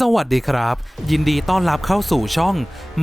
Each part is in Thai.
สวัสดีครับ ยินดีต้อนรับเข้าสู่ช่อง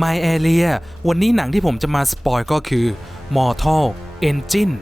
My Area วันนี้หนังที่ผมจะมาสปอยก็คือ Mortal Engine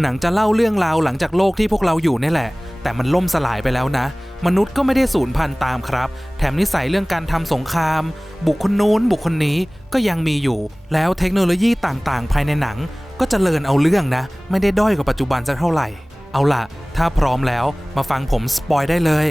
หนังจะเล่าเรื่องราวหลังจากโลกที่พวกเราอยู่นี่แหละ แต่มันล่มสลายไปแล้วนะ มนุษย์ก็ไม่ได้สูญพันธุ์ตามครับ แถมนิสัยเรื่องการทำสงคราม บุคคลนู้นบุคคลนี้ก็ยังมีอยู่ แล้วเทคโนโลยีต่างๆ ภายในหนัง ก็จเจริญเอาเรื่องนะ ไม่ได้ด้อยกว่าปัจจุบันสักเท่าไหร่ เอาล่ะ ถ้าพร้อมแล้วมาฟังผมสปอยได้เลย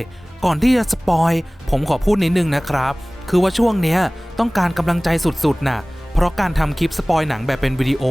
ก่อนที่จะสปอยผมขอพูดนิดนึงนะครับ คือว่าช่วงเนี้ยต้องการกำลังใจสุดๆน่ะ เพราะการทำคลิปสปอยหนังแบบเป็นวิดีโอ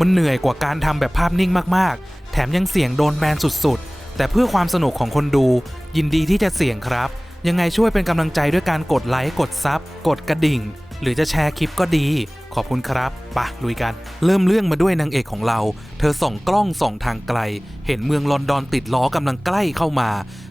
มันเหนื่อยกว่าการทำแบบภาพนิ่งมากๆ แถมยังเสี่ยงโดนแบนสุดๆ แต่เพื่อความสนุกของคนดู ยินดีที่จะเสี่ยงครับ ยังไงช่วยเป็นกำลังใจด้วยการกดไลค์กดซับกดกระดิ่ง หรือจะแชร์คลิปก็ดี ขอบคุณครับปะลุยกัน เริ่มเรื่องมาด้วยนางเอกของเรา เธอส่องกล้องส่องทางไกล เห็นเมืองลอนดอนติดล้อกำลังใกล้เข้ามา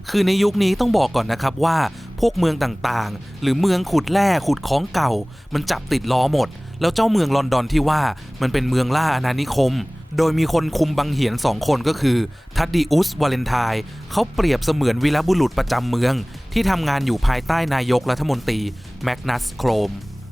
คือในยุคนี้ต้องบอกก่อนนะครับว่า พวกเมืองต่างๆ หรือเมืองขุดแร่ขุดของเก่า มันจับติดล้อหมด แล้วเจ้าเมืองลอนดอนที่ว่ามันเป็นเมืองล่าอาณานิคมโดยมีคนคุมบังเหียนสองคนก็คือ ทัดดิอุสวาเลนไทน์เขาเปรียบเสมือนวีรบุรุษประจำเมือง ที่ทำงานอยู่ภายใต้นายกรัฐมนตรี แมกนัสโครม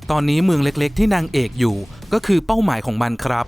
ตอนนี้เมืองเล็กๆ ที่นางเอกอยู่ก็คือเป้าหมายของมันครับ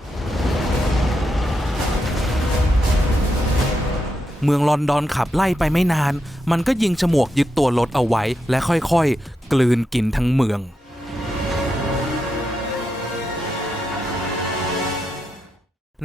เมืองลอนดอนขับไล่ไปไม่นาน มันก็ยิงฉมวกยึดตัวรถเอาไว้ และค่อยๆ กลืนกินทั้งเมือง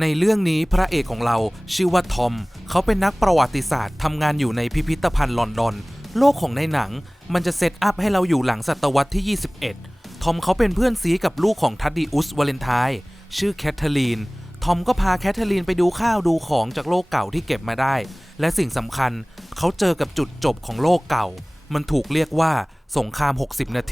ในเรื่องนี้พระเอกของเราชื่อว่าทอม เขาเป็นนักประวัติศาสตร์ทำงานอยู่ในพิพิธภัณฑ์ลอนดอน โลกของในหนัง มันจะเซตอัพให้เราอยู่หลังศตวรรษที่ 21 ทอมเขาเป็นเพื่อนซีกับลูกของทัดดิอุสวาเลนไทน์ชื่อแคทเธอรีน ทอมก็พาแคทเธอรีนไปดูข้าวดูของจากโลกเก่าที่เก็บมาได้ และสิ่งสำคัญเขาเจอกับจุดจบของโลกเก่า มันถูกเรียกว่าสงคราม 60 นา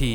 ที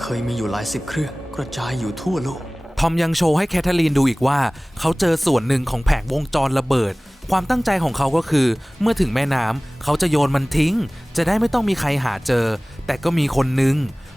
เคยมีอยู่หลายสิบเครื่องกระจายอยู่ทั่วโลก ทอมยังโชว์ให้แคทเธอรีนดูอีกว่า เขาเจอส่วนหนึ่งของแผงวงจรระเบิด ความตั้งใจของเขาก็คือ เมื่อถึงแม่น้ำเขาจะโยนมันทิ้ง จะได้ไม่ต้องมีใครหาเจอ แต่ก็มีคนนึง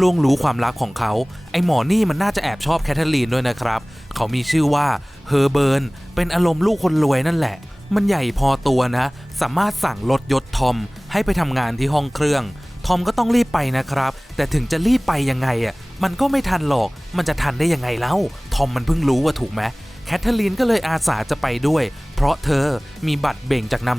ล่วงรู้ความลับของเขา ไอหมอนี่มันน่าจะแอบชอบแคทเธอรีนด้วยนะครับ เขามีชื่อว่าเฮอร์เบิร์นเป็นอารมณ์ลูกคนรวยนั่นแหละ มันใหญ่พอตัวนะ สามารถสั่งลดยศทอม ให้ไปทำงานที่ห้องเครื่อง ทอมก็ต้องรีบไปนะครับ แต่ถึงจะรีบไปยังไงอะมันก็ไม่ทันหรอก มันจะทันได้ยังไงแล้วทอมมันเพิ่งรู้ว่าถูกไหมแคทเธอรีนก็เลยอาสาจะไปด้วย เพราะเธอมีบัตรเบ่งจากนาม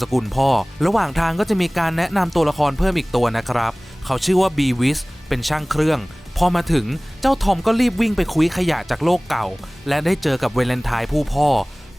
สกุลพ่อ ระหว่างทางก็จะมีการแนะนำตัวละครเพิ่มอีกตัวนะครับ เขาชื่อว่าบีวิส เป็นช่างเครื่อง พอมาถึงเจ้าทอมก็รีบวิ่งไปคุยขยะจากโลกเก่า และได้เจอกับเวเลนไทน์ผู้พ่อ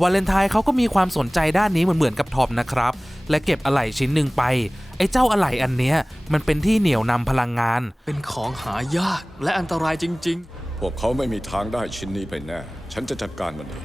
วาเลนไทน์เขาก็มีความสนใจด้านนี้เหมือนเหมือนกับทอมนะครับ และเก็บอะไหล่ชิ้นหนึ่งไป ไอ้เจ้าอะไหล่อันเนี้ยมันเป็นที่เหนี่ยวนำพลังงาน เป็นของหายากและอันตรายจริงพวกเขาไม่มีทางได้ชิ้นนี้ไปแน่ ฉันจะจัดการมันเอง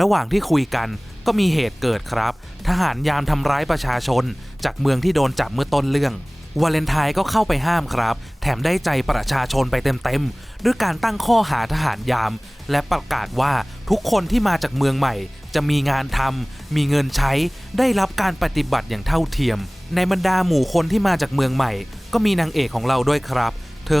ระหว่างที่คุยกันก็มีเหตุเกิดครับ ทหารยามทำร้ายประชาชน จากเมืองที่โดนจับเมื่อต้นเรื่อง วาเลนไทน์ก็เข้าไปห้ามครับ แถมได้ใจประชาชนไปเต็มๆ ด้วยการตั้งข้อหาทหารยาม และประกาศว่าทุกคนที่มาจากเมืองใหม่ จะมีงานทำมีเงินใช้ ได้รับการปฏิบัติอย่างเท่าเทียม ในบรรดาหมู่คนที่มาจากเมืองใหม่ ก็มีนางเอกของเราด้วยครับ เธอ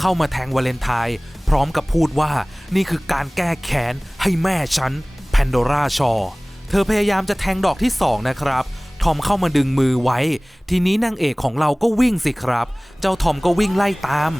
เข้ามาแทงวาเลนไทน์พร้อมกับพูดว่านี่คือการแก้แค้นให้แม่ฉันแพนโดราชอเธอพยายามจะแทงดอกที่ 2 นะครับ ทอมเข้ามาดึงมือไว้ ทีนี้นางเอกของเราก็วิ่งสิครับ เจ้าทอมก็วิ่งไล่ตาม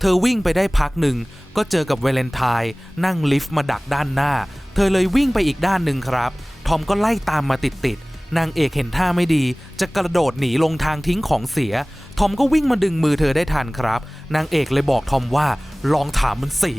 เธอวิ่งไปได้พักหนึ่ง ก็เจอกับเวเลนไทน์นั่งลิฟต์มาดักด้านหน้า เธอเลยวิ่งไปอีกด้านหนึ่งครับ ทอมก็ไล่ตามมาติดๆนางเอกเห็นท่าไม่ดี จะกระโดดหนีลงทางทิ้งของเสีย ทอมก็วิ่งมาดึงมือเธอได้ทันครับ นางเอกเลยบอกทอมว่า ลองถามมันสิ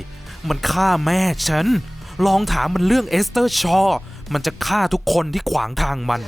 มันฆ่าแม่ฉัน ลองถามมันเรื่องเอสเตอร์ชอ มันจะฆ่าทุกคนที่ขวางทางมัน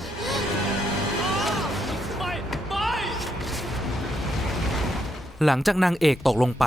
หลังจากนางเอกตกลงไป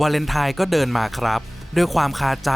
วาเลนไทน์ก็เดินมาครับ ด้วยความคาใจ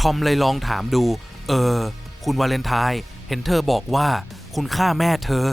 ทอมเลยลองถามดู เออ คุณวาเลนไทน์เห็นเธอบอกว่า คุณฆ่าแม่เธอ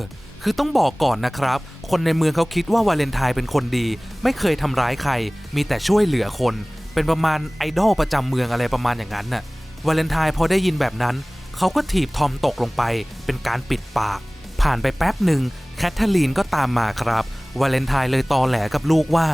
คือต้องบอกก่อนนะครับ คนในเมืองเขาคิดว่าวาเลนไทน์เป็นคนดี ไม่เคยทำร้ายใคร มีแต่ช่วยเหลือคน เป็นประมาณไอดอลประจำเมืองอะไรประมาณอย่างนั้นน่ะ วาเลนไทน์พอได้ยินแบบนั้น เขาก็ถีบทอมตกลงไป เป็นการปิดปาก ผ่านไปแป๊บหนึ่งแคทเธอรีนก็ตามมาครับ วาเลนไทน์เลยตอแหลกับลูกว่า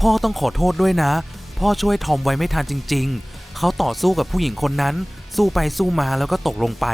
พ่อต้องขอโทษด้วยนะ พ่อช่วยทอมไว้ไม่ทันจริง ๆ เขาต่อสู้กับผู้หญิงคนนั้น สู้ไปสู้มาแล้วก็ตกลงไป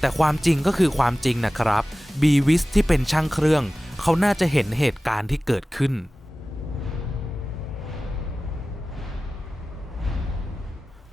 แต่ความจริงก็คือความจริงนะครับบีวิสที่เป็นช่างเครื่อง เขาน่าจะเห็นเหตุการณ์ที่เกิดขึ้น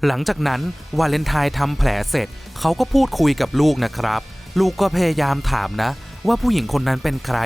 หลังจากนั้นวาเลนไทน์ทำแผลเสร็จ เขาก็พูดคุยกับลูกนะครับ ลูกก็พยายามถามนะ ว่าผู้หญิงคนนั้นเป็นใคร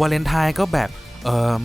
วาเลนไทน์ก็แบบ เอิม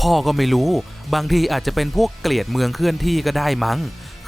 พ่อก็ไม่รู้ บางทีอาจจะเป็นพวกเกลียดเมืองเคลื่อนที่ก็ได้มั้ง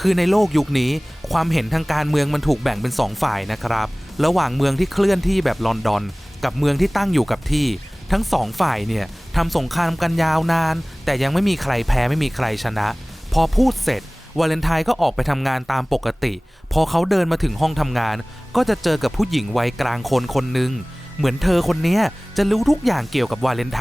คือในโลกยุคนี้ความเห็นทางการเมืองมันถูกแบ่งเป็นสองฝ่ายนะครับ ระหว่างเมืองที่เคลื่อนที่แบบลอนดอน กับเมืองที่ตั้งอยู่กับที่ ทั้งสองฝ่ายเนี่ยทำสงครามกันยาวนาน แต่ยังไม่มีใครแพ้ไม่มีใครชนะ พอพูดเสร็จวาเลนไทน์ก็ออกไปทำงานตามปกติ พอเขาเดินมาถึงห้องทำงาน ก็จะเจอกับผู้หญิงวัยกลางคนคนหนึ่ง เหมือนเธอคนนี้จะรู้ทุกอย่างเกี่ยวกับวาเลนไท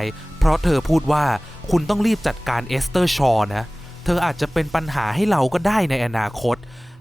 น์เพราะเธอพูดว่าคุณต้องรีบจัดการเอสเตอร์ชอว์นะ เธออาจจะเป็นปัญหาให้เราก็ได้ในอนาคต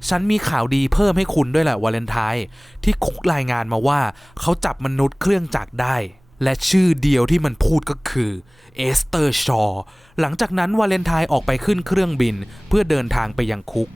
ฉันมีข่าวดีเพิ่มให้คุณด้วยแหละวาเลนไทน์ที่คุกรายงานมาว่าเขาจับมนุษย์เครื่องจักรได้ และชื่อเดียวที่มันพูดก็คือเอสเตอร์ชอว์หลังจากนั้นวาเลนไทน์ออกไปขึ้นเครื่องบิน เพื่อเดินทางไปยังคุก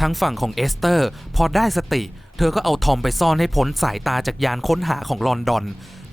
ทั้งฝั่งของเอสเตอร์ พอได้สติ เธอก็เอาทอมไปซ่อนให้พ้นสายตาจากยานค้นหาของลอนดอน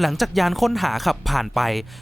หลังจากยานค้นหาขับผ่านไป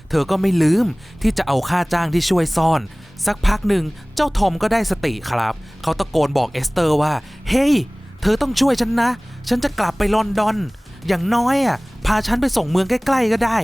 เธอก็ไม่ลืมที่จะเอาค่าจ้างที่ช่วยซ่อน สักพักหนึ่งเจ้าทอมก็ได้สติครับ เขาตะโกนบอกเอสเตอร์ว่า เฮ้ยเธอต้องช่วยฉันนะ ฉันจะกลับไปลอนดอน อย่างน้อยอะ พาฉันไปส่งเมืองใกล้ๆก็ได้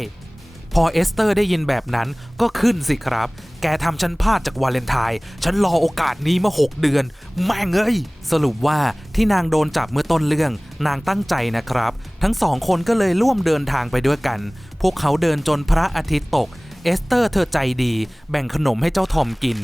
พอเอสเตอร์ได้ยินแบบนั้นก็ขึ้นสิครับ กทำฉันพลาดจากวาเลนไทน์ฉันรอโอกาสนี้มา 6 เดือน แม่งเอ้ย สรุปว่าที่นางโดนจับเมื่อต้นเรื่อง นางตั้งใจนะครับ ทั้งสองคนก็เลยร่วมเดินทางไปด้วยกัน พวกเขาเดินจนพระอาทิตย์ตก เอสเตอร์เธอใจดี แบ่งขนมให้เจ้าทอมกิน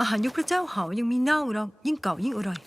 อาหารยุคพระเจ้าเหายังมีเน่าหรอยิ่งเก่ายิ่งอร่อย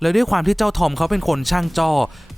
แล้วด้วยความที่เจ้าทอมเขาเป็นคนช่างจ้อ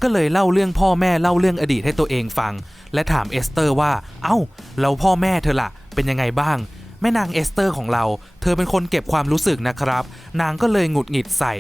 ก็เลยเล่าเรื่องพ่อแม่เล่าเรื่องอดีตให้ตัวเองฟัง และถามเอสเตอร์ว่า เอ้า แล้วพ่อแม่เธอล่ะ เป็นยังไงบ้าง แม่นางเอสเตอร์ของเรา เธอเป็นคนเก็บความรู้สึกนะครับ นางก็เลยหงุดหงิดใส่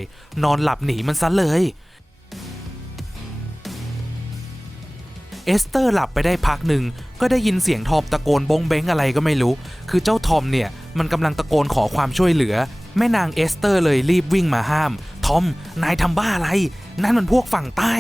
นอนหลับหนีมันซะเลยเอสเตอร์หลับไปได้พักหนึ่งก็ได้ยินเสียงทอมตะโกนบงเบ้งอะไรก็ไม่รู้ คือเจ้าทอมเนี่ย มันกำลังตะโกนขอความช่วยเหลือ แม่นางเอสเตอร์เลยรีบวิ่งมาห้าม อม นายทำบ้าอะไร นั่นมันพวกฝั่งใต้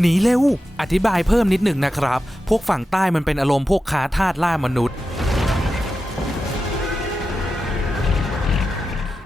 หนีเร็ว อธิบายเพิ่มนิดหนึ่งนะครับ พวกฝั่งใต้มันเป็นอารมณ์พวกค้าทาสล่ามนุษย์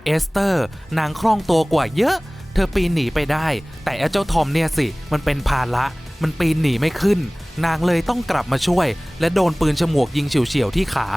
เอสเตอร์ นางคล่องตัวกว่าเยอะ เธอปีนหนีไปได้ แต่ไอ้เจ้าทอมเนี่ยสิ มันเป็นภาระมันปีนหนีไม่ขึ้น นางเลยต้องกลับมาช่วย และโดนปืนฉมวกยิงเฉียวๆที่ขา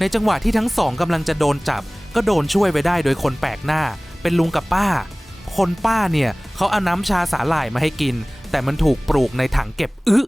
ในจังหวะที่ทั้งสองกำลังจะโดนจับ ก็โดนช่วยไว้ได้โดยคนแปลกหน้า เป็นลุงกับป้า คนป้าเนี่ยเขาเอาน้ำชาสาหร่ายมาให้กิน แต่มันถูกปลูกในถังเก็บอึ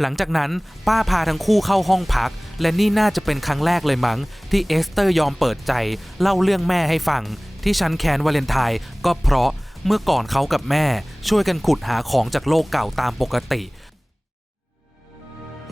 หลังจากนั้นป้าพาทั้งคู่เข้าห้องพัก และนี่น่าจะเป็นครั้งแรกเลยมั้ง ที่เอสเตอร์ยอมเปิดใจ เล่าเรื่องแม่ให้ฟัง ที่ฉันแคนวาเลนไทน์ก็เพราะเมื่อก่อนเขากับแม่ช่วยกันขุดหาของจากโลกเก่าตามปกติ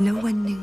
แล้ววันหนึ่ง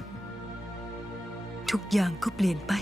ทุกอย่างก็เปลี่ยนไป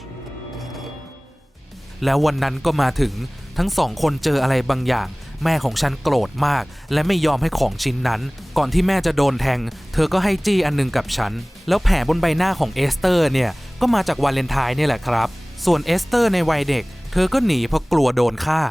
แล้ววันนั้นก็มาถึงทั้งสองคนเจออะไรบางอย่าง แม่ของฉันโกรธมาก และไม่ยอมให้ของชิ้นนั้น ก่อนที่แม่จะโดนแทง เธอก็ให้จี้อันหนึงกับฉัน แล้วแผลบนใบหน้าของเอสเตอร์เนี่ยก็มาจากวาเลนไทน์เนี่ยแหละครับ ส่วนเอสเตอร์ในวัยเด็ก เธอก็หนีเพราะกลัวโดนฆ่า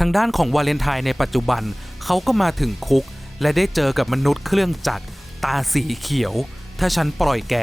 ทางด้านของวาเลนไทน์ในปัจจุบัน เขาก็มาถึงคุก และได้เจอกับมนุษย์เครื่องจักรตาสีเขียว ถ้าฉันปล่อยแก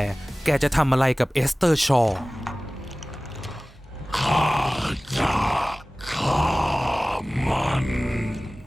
แกจะทำอะไรกับเอสเตอร์ชอข้าข้ามัน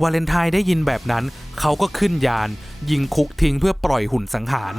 วาเลนไทน์ได้ยินแบบนั้น เขาก็ขึ้นยาน ยิงคุกทิ้งเพื่อปล่อยหุ่นสังหาร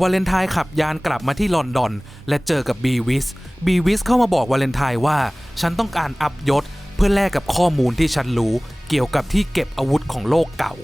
วาเลนไทน์ขับยานกลับมาที่ลอนดอน และเจอกับบีวิสบีวิสเข้ามาบอกวาเลนไทน์ว่า ฉันต้องการอัพยศ เพื่อแลกกับข้อมูลที่ฉันรู้ เกี่ยวกับที่เก็บอาวุธของโลกเก่า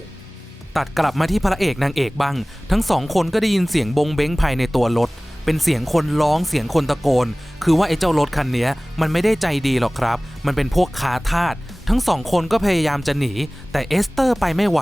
ตัดกลับมาที่พระเอกนางเอกบ้าง ทั้งสองคนก็ได้ยินเสียงบงเบ้งภายในตัวรถ เป็นเสียงคนร้องเสียงคนตะโกน คือว่าไอ้เจ้ารถคันนี้มันไม่ได้ใจดีหรอกครับ มันเป็นพวกขาทาสทั้งสองคนก็พยายามจะหนี แต่เอสเตอร์ไปไม่ไหว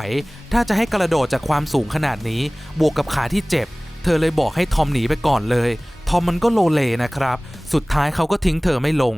ถ้าจะให้กระโดดจากความสูงขนาดนี้ บวกกับขาที่เจ็บ เธอเลยบอกให้ทอมหนีไปก่อนเลย ทอมมันก็โลเลนะครับ สุดท้ายเขาก็ทิ้งเธอไม่ลง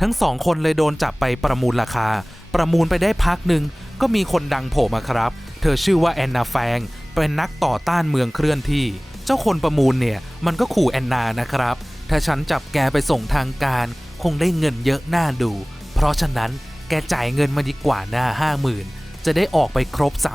ทั้งสองคนเลยโดนจับไปประมูลราคา ประมูลไปได้พักหนึ่งก็มีคนดังโผล่มาครับ เธอชื่อว่าแอนนาแฟง เป็นนักต่อต้านเมืองเคลื่อนที่ เจ้าคนประมูลเนี่ยมันก็ขู่แอนนานะครับ ถ้าฉันจับแกไปส่งทางการ คงได้เงินเยอะน่าดู เพราะฉะนั้น แกจ่ายเงินมาดีกว่าหน้าห้าหมื่นจะได้ออกไปครบ 32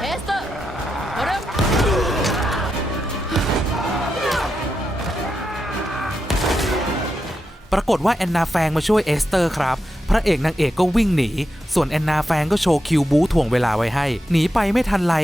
เฮสเตอร์เร็วปรากฏว่าแอนนาแฟงมาช่วยเอสเตอร์ครับ พระเอกนางเอกก็วิ่งหนี ส่วนแอนนาแฟงก็โชว์คิวบูถ่วงเวลาไว้ให้ หนีไปไม่ทันไร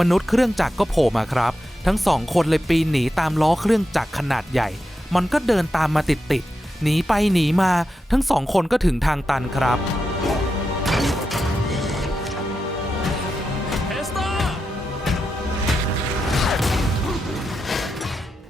มนุษย์เครื่องจักรก็โผล่มาครับ ทั้งสองคนเลยปีนหนีตามล้อเครื่องจักรขนาดใหญ่ มันก็เดินตามมาติดติดๆ หนีไปหนีมาทั้งสองคนก็ถึงทางตันครับ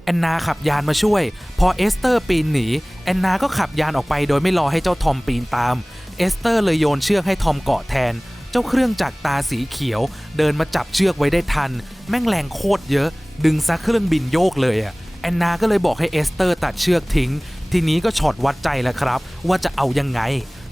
แอนนาขับยานมาช่วย พอเอสเตอร์ปีนหนี แอนนาก็ขับยานออกไปโดยไม่รอให้เจ้าทอมปีนตาม เอสเตอร์เลยโยนเชือกให้ทอมเกาะแทน เจ้าเครื่องจักรตาสีเขียว เดินมาจับเชือกไว้ได้ทัน แม่งแรงโคตรเยอะ ดึงซะเครื่องบินโยกเลยอะแอนนาก็เลยบอกให้เอสเตอร์ตัดเชือกทิ้ง ทีนี้ก็ช็อตวัดใจแล้วครับ ว่าจะเอายังไง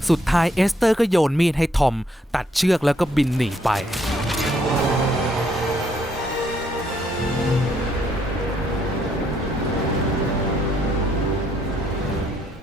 สุดท้ายเอสเตอร์ก็โยนมีดให้ทอม ตัดเชือกแล้วก็บินหนีไป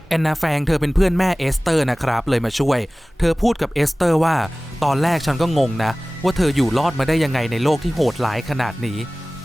แอนนาแฟงเธอเป็นเพื่อนแม่เอสเตอร์นะครับ เลยมาช่วย เธอพูดกับเอสเตอร์ว่า ตอนแรกฉันก็งงนะ ว่าเธออยู่รอดมาได้ยังไงในโลกที่โหดร้ายขนาดนี้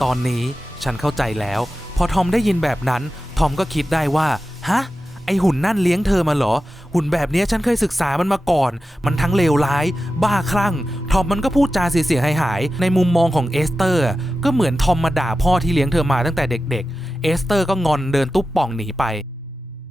ตอนนี้ฉันเข้าใจแล้ว พอทอมได้ยินแบบนั้น ทอมก็คิดได้ว่า ฮะ ไอหุ่นนั่นเลี้ยงเธอมาเหรอ หุ่นแบบนี้ฉันเคยศึกษามันมาก่อน มันทั้งเลวร้าย บ้าคลั่ง ทอมมันก็พูดจาเสียหายหาย ในมุมมองของเอสเตอร์ ก็เหมือนทอมมาด่าพ่อที่เลี้ยงเธอมาตั้งแต่เด็ก ๆ เอสเตอร์ก็งอนเดินตุ๊บป่องหนีไป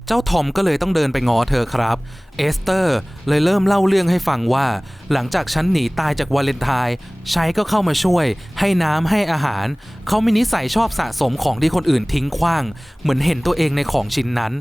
เจ้าทอมก็เลยต้องเดินไปง้อเธอครับ เอสเตอร์เลยเริ่มเล่าเรื่องให้ฟังว่า หลังจากฉันหนีตายจากวาเลนไทน์ชัยก็เข้ามาช่วย ให้น้ำให้อาหาร เขามีนิสัยชอบสะสมของที่คนอื่นทิ้งขว้าง เหมือนเห็นตัวเองในของชิ้นนั้น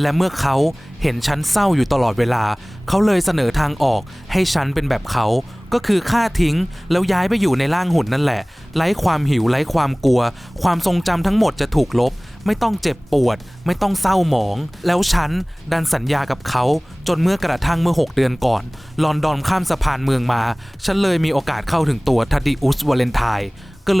และเมื่อเขาเห็นฉันเศร้าอยู่ตลอดเวลา เขาเลยเสนอทางออกให้ฉันเป็นแบบเขา ก็คือฆ่าทิ้ง แล้วย้ายไปอยู่ในร่างหุ่นนั่นแหละไร้ความหิวไร้ความกลัว ความทรงจำทั้งหมดจะถูกลบ ไม่ต้องเจ็บปวด ไม่ต้องเศร้าหมอง แล้วฉันดันสัญญากับเขา จนเมื่อกระทั่งเมื่อ 6 เดือนก่อน ลอนดอนข้ามสะพานเมืองมา ฉันเลยมีโอกาสเข้าถึงตัวทัดดิอุสวาเลนไทน์ก็เ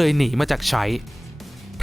ลยหนีมาจากใช้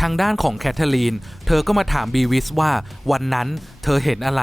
ทางด้านของแคทเธอรีน เธอก็มาถามบีวิสว่าวันนั้นเธอเห็นอะไร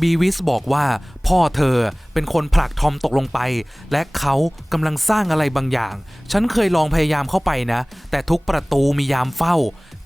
บีวิสบอกว่าพ่อเธอเป็นคนผลักทอมตกลงไป และเขากำลังสร้างอะไรบางอย่าง ฉันเคยลองพยายามเข้าไปนะ แต่ทุกประตูมียามเฝ้า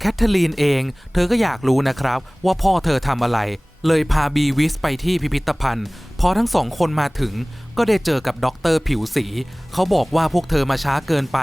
แคทเธอรีนเอง เธอก็อยากรู้นะครับ ว่าพ่อเธอทำอะไร เลยพาบีวิสไปที่พิพิธภัณฑ์ พอทั้งสองคนมาถึง ก็ได้เจอกับด็อกเตอร์ผิวสี เขาบอกว่าพวกเธอมาช้าเกินไป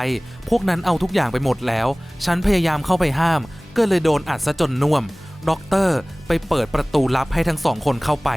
พวกนั้นเอาทุกอย่างไปหมดแล้ว ฉันพยายามเข้าไปห้าม ก็เลยโดนอัดซะจนน่วมด็อกเตอร์ไปเปิดประตูลับให้ทั้งสองคนเข้าไป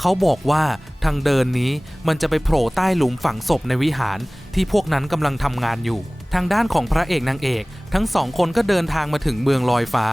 เขาบอกว่าทางเดินนี้มันจะไปโผล่ใต้หลุมฝังศพในวิหารที่พวกนั้นกำลังทำงานอยู่ ทางด้านของพระเอกนางเอก ทั้งสองคนก็เดินทางมาถึงเมืองลอยฟ้า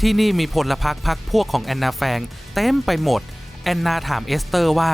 ที่นี่มีพลพรรคพักพวกของแอนนาแฟง เต็มไปหมด แอนนาถามเอสเตอร์ว่า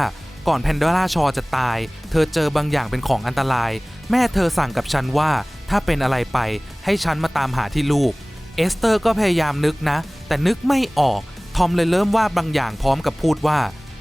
ก่อนแพนดอร่าชอจะตาย เธอเจอบางอย่างเป็นของอันตราย แม่เธอสั่งกับฉันว่า ถ้าเป็นอะไรไป ให้ฉันมาตามหาที่ลูก เอสเตอร์ก็พยายามนึกนะ แต่นึกไม่ออก ทอมเลยเริ่มวาดบางอย่างพร้อมกับพูดว่า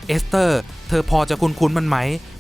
เอสเตอร์ เธอพอจะคุ้นๆมันไหม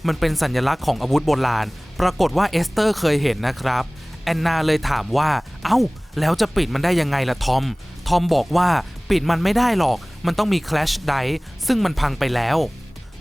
มันเป็นสัญลักษณ์ของอาวุธโบราณ ปรากฏว่าเอสเตอร์เคยเห็นนะครับ แอนนาเลยถามว่า เอ้า แล้วจะปิดมันได้ยังไงล่ะทอม ทอมบอกว่าปิดมันไม่ได้หรอก มันต้องมี Clash Dice ซึ่งมันพังไปแล้ว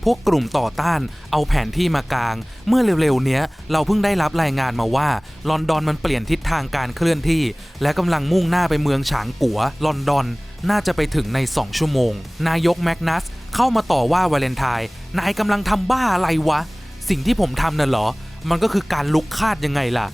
พวกกลุ่มต่อต้านเอาแผนที่มากาง เมื่อเร็วๆเนี้ย เราเพิ่งได้รับรายงานมาว่า ลอนดอนมันเปลี่ยนทิศทางการเคลื่อนที่ และกำลังมุ่งหน้าไปเมืองฉางกัว ลอนดอน น่าจะไปถึงใน 2 ชั่วโมง นายกแมกนัสเข้ามาต่อว่าวาเลนไทน์นายกำลังทำบ้าอะไรวะ สิ่งที่ผมทำน่ะเหรอ มันก็คือการลุกคาดยังไงล่ะ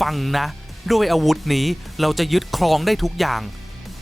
ฟังนะ ด้วยอาวุธนี้เราจะยึดครองได้ทุกอย่าง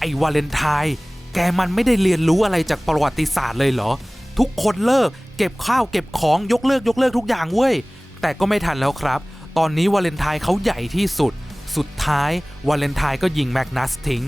ไอ้วาเลนไทน์แกมันไม่ได้เรียนรู้อะไรจากประวัติศาสตร์เลยเหรอ ทุกคนเลิก เก็บข้าวเก็บของยกเลิกยกเลิกทุกอย่างเว้ย แต่ก็ไม่ทันแล้วครับ ตอนนี้วาเลนไทน์เขาใหญ่ที่สุด สุดท้ายวาเลนไทน์ก็ยิงแมกนัสทิ้ง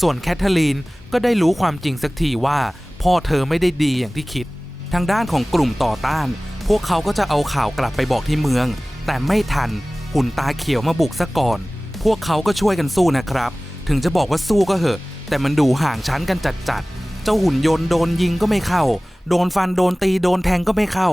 ส่วนแคทเธอรีนก็ได้รู้ความจริงสักทีว่า พ่อเธอไม่ได้ดีอย่างที่คิด ทางด้านของกลุ่มต่อต้าน พวกเขาก็จะเอาข่าวกลับไปบอกที่เมือง แต่ไม่ทัน หุ่นตาเขียวมาบุกซะก่อน พวกเขาก็ช่วยกันสู้นะครับ ถึงจะบอกว่าสู้ก็เหอะ แต่มันดูห่างชั้นกันจัดๆ เจ้าหุ่นยนต์โดนยิงก็ไม่เข้า โดนฟันโดนตีโดนแทงก็ไม่เข้า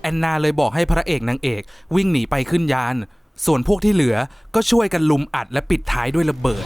แอนนาเลยบอกให้พระเอกนางเอก วิ่งหนีไปขึ้นยาน ส่วนพวกที่เหลือก็ช่วยกันลุมอัดและปิดท้ายด้วยระเบิด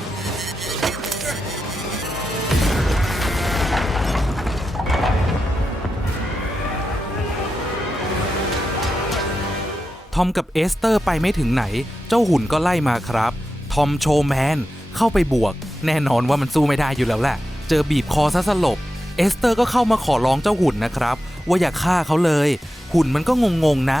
ทอมกับเอสเตอร์ไปไม่ถึงไหน เจ้าหุ่นก็ไล่มาครับ ทอมโชว์แมนเข้าไปบวก แน่นอนว่ามันสู้ไม่ได้อยู่แล้วแหละ เจอบีบคอซะสลบ เอสเตอร์ก็เข้ามาขอร้องเจ้าหุ่นนะครับ ว่าอย่าฆ่าเขาเลย หุ่นมันก็งงๆนะ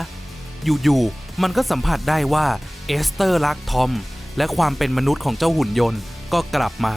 อยู่ๆ มันก็สัมผัสได้ว่าเอสเตอร์รักทอม และความเป็นมนุษย์ของเจ้าหุ่นยนต์ก็กลับมา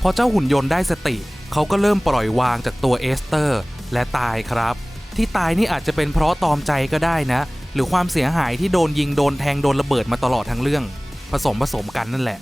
พอเจ้าหุ่นยนต์ได้สติ เขาก็เริ่มปล่อยวางจากตัวเอสเตอร์ และตายครับ ที่ตายนี่อาจจะเป็นเพราะตอมใจก็ได้นะ หรือความเสียหายที่โดนยิงโดนแทงโดนระเบิดมาตลอดทั้งเรื่อง ผสมผสมกันนั่นแหละ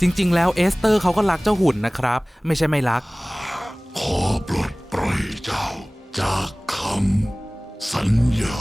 จริง ๆ แล้วเอสเตอร์เขาก็รักเจ้าหุ่นนะครับ ไม่ใช่ไม่รัก ขอปลดปล่อยเจ้า จากคำสัญญา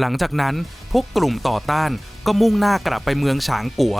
หลังจากนั้นพวกกลุ่มต่อต้านก็มุ่งหน้ากลับไปเมืองฉางกัว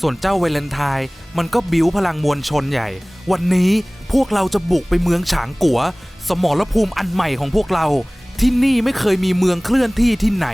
ส่วนเจ้าเวเลนไทน์มันก็บิ้วพลังมวลชนใหญ่ วันนี้พวกเราจะบุกไปเมืองฉางกัว สมรภูมิอันใหม่ของพวกเรา ที่นี่ไม่เคยมีเมืองเคลื่อนที่ที่ไหน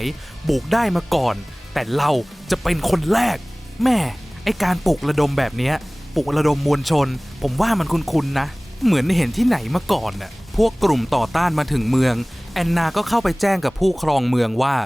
บุกได้มาก่อน แต่เราจะเป็นคนแรก แม่ไอการปลุกระดมแบบนี้ปลุกระดมมวลชน ผมว่ามันคุ้นๆนะ เหมือนเห็นที่ไหนมาก่อนน่ะพวกกลุ่มต่อต้านมาถึงเมือง แอนนาก็เข้าไปแจ้งกับผู้ครองเมืองว่า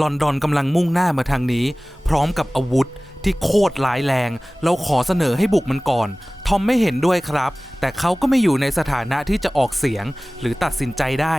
ลอนดอนกำลังมุ่งหน้ามาทางนี้ พร้อมกับอาวุธที่โคตรร้ายแรง เราขอเสนอให้บุกมันก่อน ทอมไม่เห็นด้วยครับ แต่เขาก็ไม่อยู่ในสถานะที่จะออกเสียงหรือตัดสินใจได้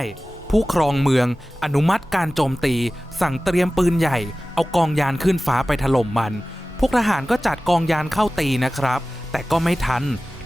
ผู้ครองเมืองอนุมัติการโจมตี สั่งเตรียมปืนใหญ่ เอากองยานขึ้นฟ้าไปถล่มมัน พวกทหารก็จัดกองยานเข้าตีนะครับ แต่ก็ไม่ทัน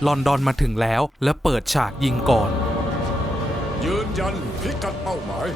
ลอนดอนมาถึงแล้ว และเปิดฉากยิงก่อน ยืนยันพิกัดเป้าหมาย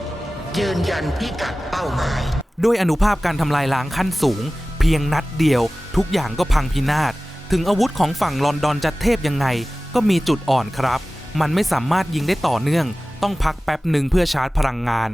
ยืนยันพิกัดเป้าหมาย ด้วยอนุภาพการทำลายล้างขั้นสูง เพียงนัดเดียว ทุกอย่างก็พังพินาศ ถึงอาวุธของฝั่งลอนดอนจะเทพยังไง ก็มีจุดอ่อนครับ มันไม่สามารถยิงได้ต่อเนื่อง ต้องพักแป๊บหนึ่งเพื่อชาร์จพลังงาน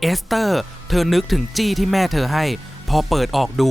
เอสเตอร์ เธอนึกถึงจี้ที่แม่เธอให้ พอเปิดออกดู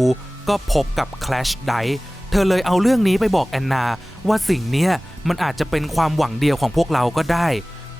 ก็พบกับ Clash d i เธอเลยเอาเรื่องนี้ไปบอกแอนนาว่าสิ่งเนี้ย มันอาจจะเป็นความหวังเดียวของพวกเราก็ได้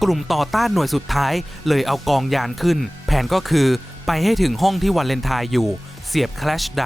กลุ่มต่อต้านหน่วยสุดท้าย เลยเอากองยานขึ้น แผนก็คือไปให้ถึงห้องที่วันเลนทายอยู่ เสียบคลาชได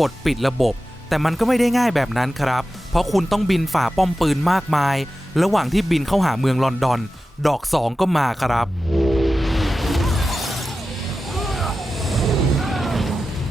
กดปิดระบบ แต่มันก็ไม่ได้ง่ายแบบนั้นครับ เพราะคุณต้องบินฝ่าป้อมปืนมากมาย ระหว่างที่บินเข้าหาเมืองลอนดอน ดอกสองก็มาครับ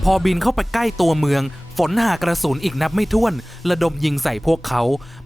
พอบินเข้าไปใกล้ตัวเมือง ฝนหากระสุนอีกนับไม่ถ้วน ระดมยิงใส่พวกเขา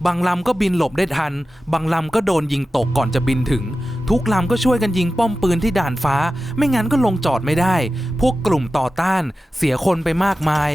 บางลำก็บินหลบได้ทัน บางลำก็โดนยิงตกก่อนจะบินถึง ทุกลำก็ช่วยกันยิงป้อมปืนที่ด่านฟ้า ไม่งั้นก็ลงจอดไม่ได้ พวกกลุ่มต่อต้าน เสียคนไปมากมาย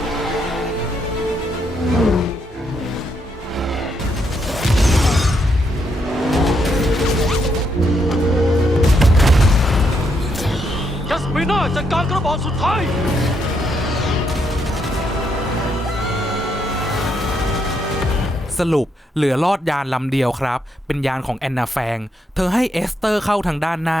เหลือรอดยานลำเดียวครับ เป็นยานของแอนนาแฟง เธอให้เอสเตอร์เข้าทางด้านหน้า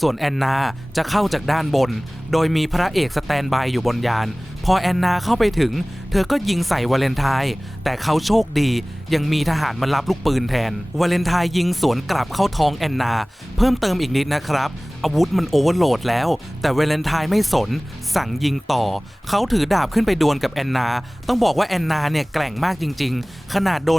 ส่วนแอนนาจะเข้าจากด้านบน โดยมีพระเอกสแตนบายอยู่บนยาน พอแอนนาเข้าไปถึงเธอก็ยิงใส่วาเลนไทน์แต่เขาโชคดียังมีทหารมารับลูกปืนแทน วาเลนไทน์ยิงสวนกลับเข้าท้องแอนนา เพิ่มเติมอีกนิดนะครับอาวุธมันโอเวอร์โหลดแล้ว แต่วาเลนไทน์ไม่สน สั่งยิงต่อ เขาถือดาบขึ้นไปดวลกับแอนนา ต้องบอกว่าแอนนาเนี่ยแกร่งมากจริง ๆ ขนาดโด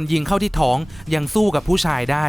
นยิงเข้าที่ท้องยังสู้กับผู้ชายได้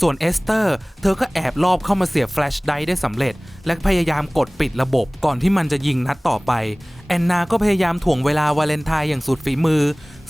ส่วนเอสเตอร์ เธอก็แอบลอบเข้ามาเสียบแฟลชไดได้สำเร็จ และพยายามกดปิดระบบก่อนที่มันจะยิงนัดต่อไป แอนนาก็พยายามถ่วงเวลาวาเลนไทน์อย่างสุดฝีมือ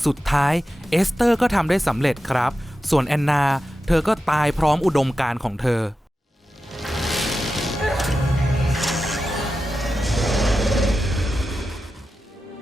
สุดท้ายเอสเตอร์ก็ทำได้สำเร็จครับ ส่วนแอนนา เธอก็ตายพร้อมอุดมการณ์ของเธอ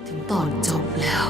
ถึงตอนจบแล้ว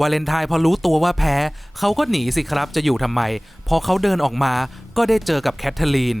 วาเลนไทน์พอรู้ตัวว่าแพ้ เขาก็หนีสิครับจะอยู่ทำไม พอเขาเดินออกมาก็ได้เจอกับแคทเธอรีน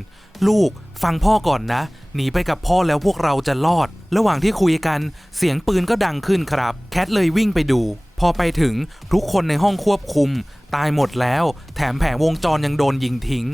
ลูกฟังพ่อก่อนนะ หนีไปกับพ่อแล้วพวกเราจะรอด ระหว่างที่คุยกันเสียงปืนก็ดังขึ้นครับ แคทเลยวิ่งไปดู พอไปถึงทุกคนในห้องควบคุม ตายหมดแล้ว แถมแผงวงจรยังโดนยิงทิ้ง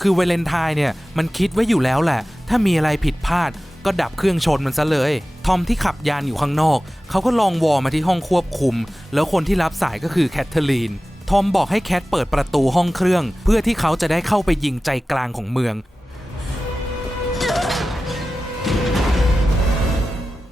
คือเวเลนไทน์เนี่ยมันคิดไว้อยู่แล้วแหละ ถ้ามีอะไรผิดพลาดก็ดับเครื่องชนมันซะเลย ทอมที่ขับยานอยู่ข้างนอก เขาก็ลองวอมาที่ห้องควบคุม แล้วคนที่รับสายก็คือแคทเธอรีน ทอมบอกให้แคทเปิดประตูห้องเครื่อง เพื่อที่เขาจะได้เข้าไปยิงใจกลางของเมือง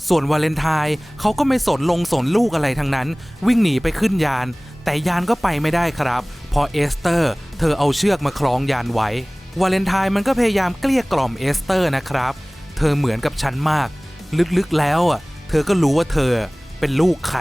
ส่วนวาเลนไทน์เขาก็ไม่สนลงสนลูกอะไรทั้งนั้น วิ่งหนีไปขึ้นยาน แต่ยานก็ไปไม่ได้ครับ พอเอสเตอร์ เธอเอาเชือกมาคล้องยานไว้วาเลนไทน์มันก็พยายามเกลี้ยกล่อมเอสเตอร์นะครับ เธอเหมือนกับฉันมาก ลึกๆแล้วอะเธอก็รู้ว่าเธอเป็นลูกใคร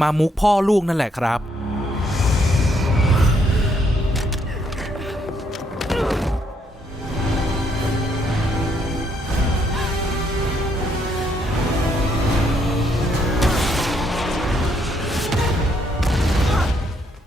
มามุกพ่อลูกนั่นแหละครับ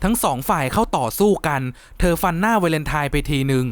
ทั้งสองฝ่ายเข้าต่อสู้กัน เธอฟันหน้าวาเลนไทน์ไปทีหนึ่ง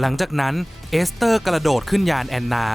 หลังจากนั้นเอสเตอร์กระโดดขึ้นยานแอนนา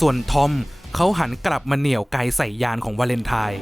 ส่วนทอมเขาหันกลับมาเหนี่ยวไกใส่ยานของวาเลนไทน์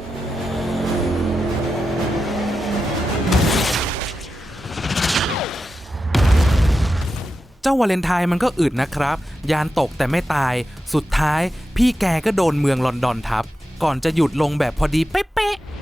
เจ้าวาเลนไทน์มันก็อึดนะครับ ยานตกแต่ไม่ตาย สุดท้ายพี่แกก็โดนเมืองลอนดอนทับ ก่อนจะหยุดลงแบบพอดีเป๊ะๆ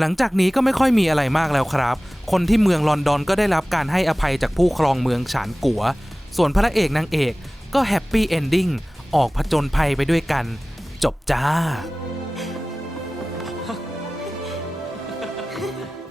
หลังจากนี้ก็ไม่ค่อยมีอะไรมากแล้วครับ คนที่เมืองลอนดอนก็ได้รับการให้อภัยจากผู้ครองเมืองฉานกัว ส่วนพระเอกนางเอกก็แฮปปี้เอนดิ้งออกผจญภัยไปด้วยกัน จบจ้า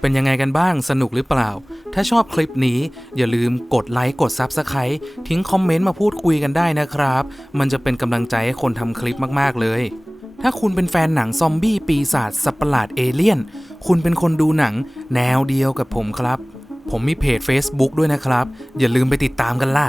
เป็นยังไงกันบ้างสนุกหรือเปล่า ถ้าชอบคลิปนี้อย่าลืมกดไลค์กด Subscribe ทิ้งคอมเมนต์มาพูดคุยกันได้นะครับ มันจะเป็นกำลังใจให้คนทำคลิปมากๆเลย ถ้าคุณเป็นแฟนหนังซอมบี้ปีศาจสัตว์ประหลาดเอเลี่ยน คุณเป็นคนดูหนังแนวเดียวกับผมครับ ผมมีเพจ Facebook ด้วยนะครับ อย่าลืมไปติดตามกันล่ะ